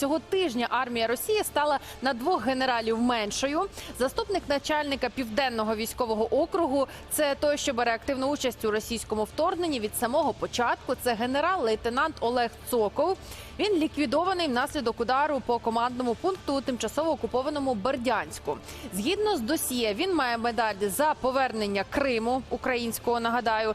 цього тижня армія Росії стала на двох генералів меншою. Заступник начальника південного військового округу це той, що бере активну участь у російському вторгненні від самого початку. Це генерал-лейтенант Олег Цоков. Він ліквідований внаслідок удару по командному пункту тимчасово окупованому Бердянську. Згідно з досьє, він має медаль за повернення Криму українського, нагадаю,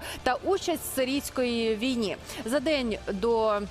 та участь в сирійської війні. За день до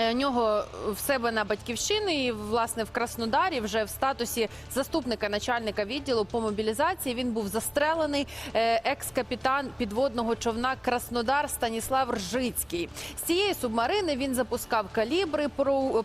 нього в себе на батьківщині, і, власне, в Краснодарі, вже в статусі заступника начальника відділу по мобілізації. Він був застрелений е, екс-капітан підводного човна Краснодар Станіслав Ржицький. З цієї субмарини він запускав калібри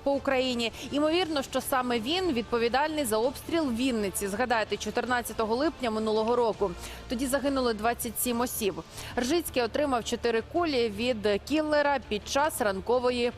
по, Україні. Ймовірно, що саме він відповідальний за обстріл Вінниці. Згадайте, 14 липня минулого року. Тоді загинули 27 осіб. Ржицький отримав 4 кулі від кіллера під час ранкової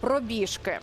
пробіжки.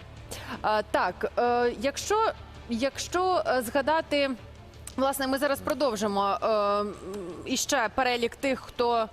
Так, е, якщо, якщо е, згадати, власне, ми зараз продовжимо е, іще перелік тих, хто.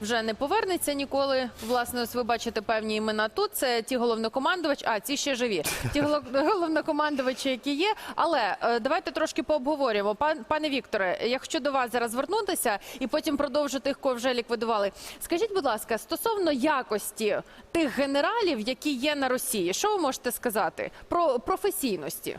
Вже не повернеться ніколи. Власне, ось ви бачите певні імена тут. Це ті головнокомандувачі, а ці ще живі. Ті головнокомандувачі, які є. Але е, давайте трошки пообговорюємо. Пан, пане Вікторе, я хочу до вас зараз звернутися і потім продовжити кого вже ліквідували. Скажіть, будь ласка, стосовно якості тих генералів, які є на Росії, що ви можете сказати про професійності?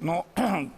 Ну,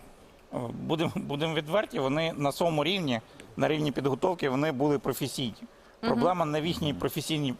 будемо будем відверті, вони на своєму рівні, на рівні підготовки, вони були професійні. Проблема не в їхній професійній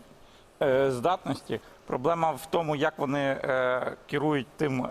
е, здатності, проблема в тому, як вони е, керують тим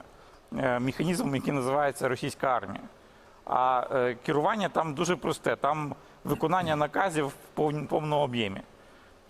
е, механізмом, який називається російська армія. А е, керування там дуже просте, там виконання наказів в повн- повному об'ємі.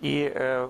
І е,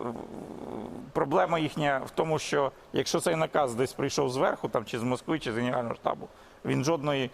проблема їхня в тому, що якщо цей наказ десь прийшов зверху, там чи з Москви, чи з Генерального штабу, він жодної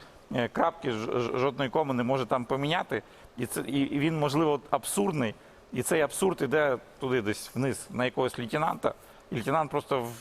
крапки, жодної коми не може там поміняти. І це і він, можливо, абсурдний. І цей абсурд іде туди, десь вниз, на якогось лейтенанта. І лейтенант просто в,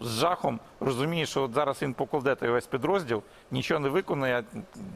з жахом розуміє, що от зараз він покладе той весь підрозділ, нічого не виконає,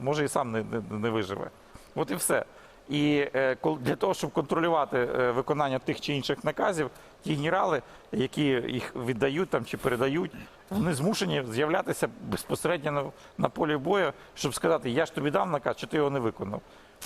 може і сам не, не, не виживе. От і все. І е, для того, щоб контролювати е, виконання тих чи інших наказів, ті генерали, які їх віддають там чи передають, вони змушені з'являтися безпосередньо на, на полі бою, щоб сказати, я ж тобі дав наказ, чи ти його не виконав.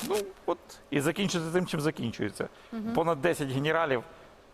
Ну от і закінчити тим, чим закінчується. Понад 10 генералів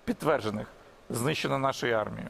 підтверджених знищено нашою армією.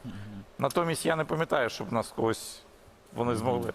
Натомість я не пам'ятаю, щоб нас когось вони змогли.